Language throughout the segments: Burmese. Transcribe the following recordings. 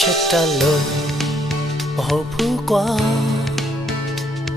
ချစ်တလို့မဟုတ်ဘူးကွာ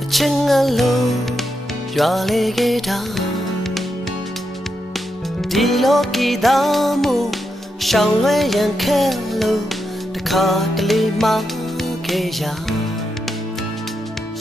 အချင်းငလို့ရွာလေခဲ့တာဒီလောကီသားမှုရှောင်လွဲရန်ခဲလို့တခါတလေမှခဲ့ရ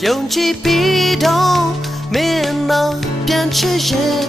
ယုံကြည်ပြီးတော့မင်းနာပြန်ချစ်ရင်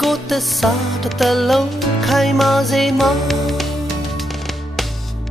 ကိုယ်သစ္စာတစ်သလုံးခိုင်မာစေမှာ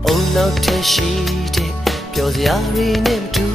အုံနောက်ထရှိတဲ့ပျော်စရာတွေနဲ့မတူ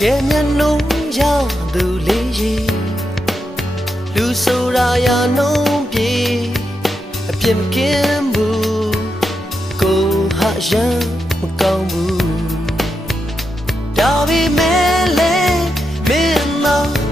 ကဲမျက်နှုံးရောက်သူလေးကြီးလူဆိုတာရာနှုံးပြေအပြစ်မကင်းဘူးကိုဟာရန်မကောင်းဘူးဒါပေမဲ့လေမင်းမ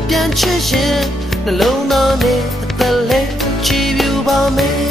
ပြန်ချစ်ရင်နှလုံးသားနဲ့အသက်လေးချီးပြူပါမယ်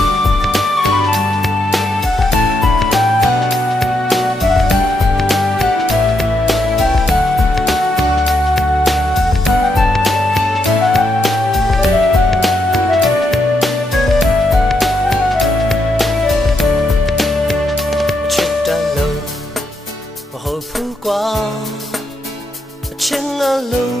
င်းငါလို့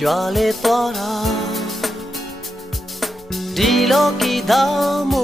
ရွာလေသွားတာဒီလောကီသားမှု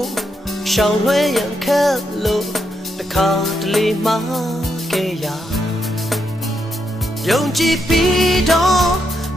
ရှောင်လွှဲရန်ခက်လို့တခါတလေမှခဲ့ရယုံကြည်ပြီးတော့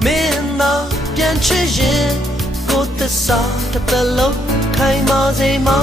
မင်းသာပြန်ချစ်ရင်ကိုယ်သစ္စာတစ်သလုံးခိုင်မာစေမှာ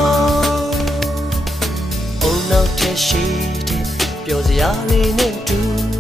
အုံနောက်ထရှိတဲ့ပျော်စရာလေးနဲ့တူတ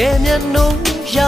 ကယ်မျက်နှုံးရ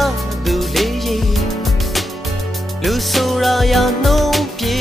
သူလေးကြီးလူဆိုရာရနှုံးပြေ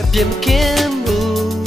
အပြစ်မကင်းဘူး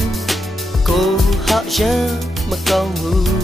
ကိုဟာရန်မကောင်းဘူး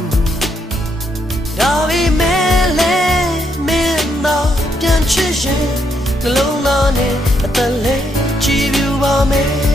ဒါပေမဲ့လေမင်းတော့ပြန်ချစ်ရင်နှလုံးသားနဲ့အသက်လေးကြည်ပြူပါမယ်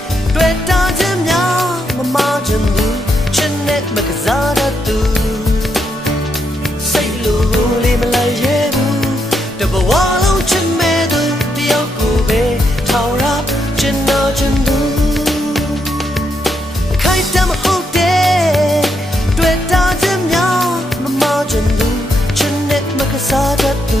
မကစားတတ်သူ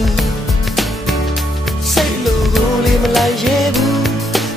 စိတ်လိုကိုလေးမလိုက်ရဲဘူး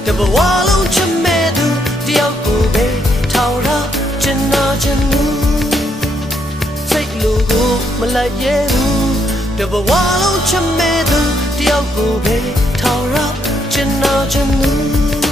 တဘဝလုံးချစ်မဲ့သူတယောက်ကိုပဲထောင်ရချင်နာချင်သူစိတ်လိုကိုမလိုက်ရဲဘူးတဘဝလုံးချစ်မဲ့သူတယောက်ကိုပဲထောင်ရချင်နာချင်သူ